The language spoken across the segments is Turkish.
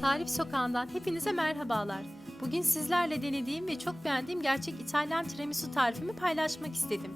Tarif Sokağı'ndan hepinize merhabalar. Bugün sizlerle denediğim ve çok beğendiğim gerçek İtalyan tiramisu tarifimi paylaşmak istedim.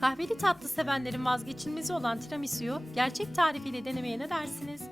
Kahveli tatlı sevenlerin vazgeçilmezi olan tiramisu'yu gerçek tarifiyle denemeye ne dersiniz?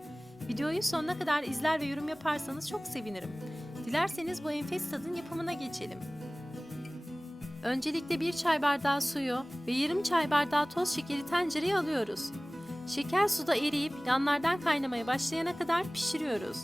Videoyu sonuna kadar izler ve yorum yaparsanız çok sevinirim. Dilerseniz bu enfes tadın yapımına geçelim. Öncelikle bir çay bardağı suyu ve yarım çay bardağı toz şekeri tencereye alıyoruz. Şeker suda eriyip yanlardan kaynamaya başlayana kadar pişiriyoruz.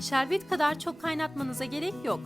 Şerbet kadar çok kaynatmanıza gerek yok.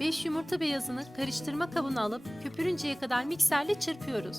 5 yumurta beyazını karıştırma kabına alıp köpürünceye kadar mikserle çırpıyoruz.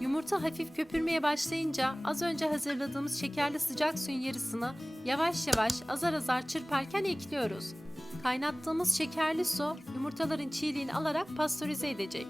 Yumurta hafif köpürmeye başlayınca az önce hazırladığımız şekerli sıcak suyun yarısını yavaş yavaş azar azar çırparken ekliyoruz. Kaynattığımız şekerli su yumurtaların çiğliğini alarak pastörize edecek.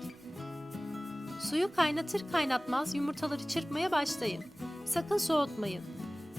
Suyu kaynatır kaynatmaz yumurtaları çırpmaya başlayın. Sakın soğutmayın.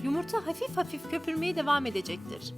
Yumurta hafif hafif köpürmeye devam edecektir.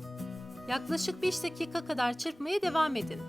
Yaklaşık 5 dakika kadar çırpmaya devam edin.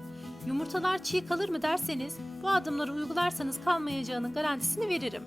Yumurtalar çiğ kalır mı derseniz bu adımları uygularsanız kalmayacağının garantisini veririm.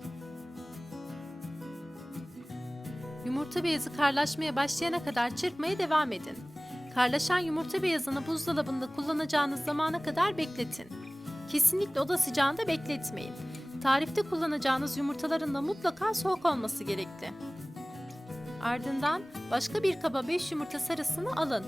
Yumurta beyazı karlaşmaya başlayana kadar çırpmaya devam edin. Karlaşan yumurta beyazını buzdolabında kullanacağınız zamana kadar bekletin. Kesinlikle oda sıcağında bekletmeyin. Tarifte kullanacağınız yumurtaların da mutlaka soğuk olması gerekli. Ardından başka bir kaba 5 yumurta sarısını alın.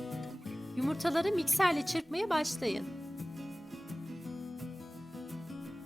Yumurtaları mikserle çırpmaya başlayın.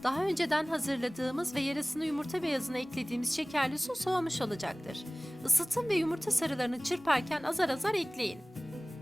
Daha önceden hazırladığımız ve yarısını yumurta beyazına eklediğimiz şekerli su soğumuş olacaktır. Isıtın ve yumurta sarılarını çırparken azar azar ekleyin.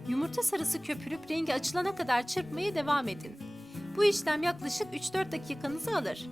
Yumurta sarısı köpürüp rengi açılana kadar çırpmaya devam edin. Bu işlem yaklaşık 3-4 dakikanızı alır.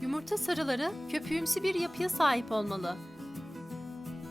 Yumurta sarıları köpüğümsü bir yapıya sahip olmalı.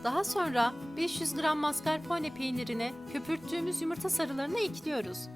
Daha sonra 500 gram mascarpone peynirine köpürttüğümüz yumurta sarılarını ekliyoruz.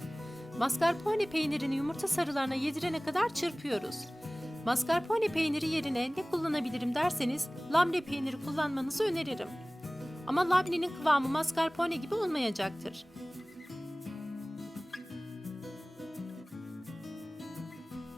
Mascarpone peynirini yumurta sarılarına yedirene kadar çırpıyoruz. Mascarpone peyniri yerine ne kullanabilirim derseniz lamle peyniri kullanmanızı öneririm. Ama labnenin kıvamı mascarpone gibi olmayacaktır.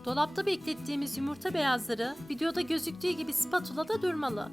Dolapta beklettiğimiz yumurta beyazları videoda gözüktüğü gibi spatulada durmalı.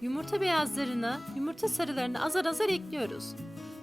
Yumurta beyazlarını, yumurta sarılarını azar azar ekliyoruz.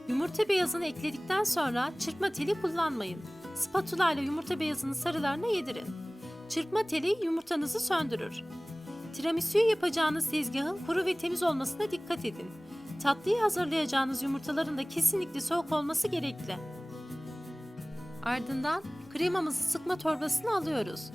Yumurta beyazını ekledikten sonra çırpma teli kullanmayın. Spatula ile yumurta beyazını sarılarına yedirin. Çırpma teli yumurtanızı söndürür. Tiramisu'yu yapacağınız tezgahın kuru ve temiz olmasına dikkat edin. Tatlıyı hazırlayacağınız yumurtaların da kesinlikle soğuk olması gerekli. Ardından kremamızı sıkma torbasına alıyoruz.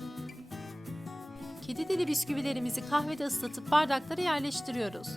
Kedi dili bisküvilerimizi kahvede ıslatıp bardaklara yerleştiriyoruz.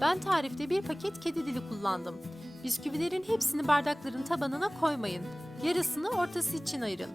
Ben tarifte bir paket kedi dili kullandım. Bisküvilerin hepsini bardakların tabanına koymayın. Yarısını ortası için ayırın.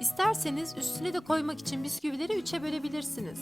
İsterseniz üstüne de koymak için bisküvileri üçe bölebilirsiniz.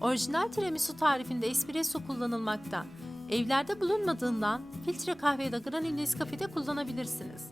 Orijinal tiramisu tarifinde espresso kullanılmakta. Evlerde bulunmadığından filtre kahve ya da granül Nescafe'de kullanabilirsiniz.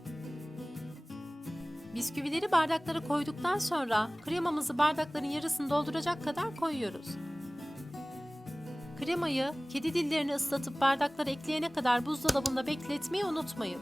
Bisküvileri bardaklara koyduktan sonra kremamızı bardakların yarısını dolduracak kadar koyuyoruz. Kremayı kedi dillerini ıslatıp bardaklara ekleyene kadar buzdolabında bekletmeyi unutmayın.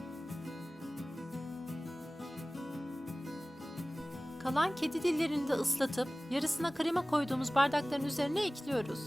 Kalan kedi dillerini de ıslatıp yarısına krema koyduğumuz bardakların üzerine ekliyoruz.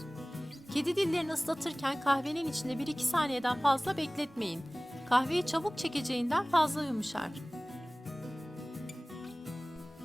Kedi dillerini ıslatırken kahvenin içinde 1-2 saniyeden fazla bekletmeyin. Kahveyi çabuk çekeceğinden fazla yumuşar.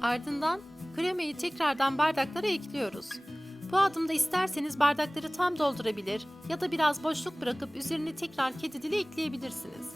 Ardından kremayı tekrardan bardaklara ekliyoruz. Bu adımda isterseniz bardakları tam doldurabilir ya da biraz boşluk bırakıp üzerine tekrar kedi dili ekleyebilirsiniz.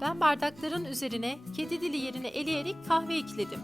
Ben bardakların üzerine kedi dili yerine eleyerek kahve ekledim.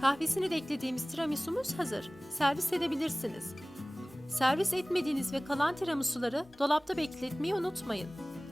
Kahvesini de eklediğimiz tiramisumuz hazır. Servis edebilirsiniz. Servis etmediğiniz ve kalan tiramisuları dolapta bekletmeyi unutmayın.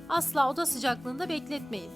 Asla oda sıcaklığında bekletmeyin.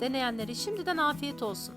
Deneyenlere şimdiden afiyet olsun.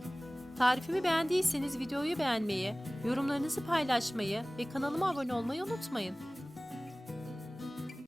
Tarifimi beğendiyseniz videoyu beğenmeyi, yorumlarınızı paylaşmayı ve kanalıma abone olmayı unutmayın.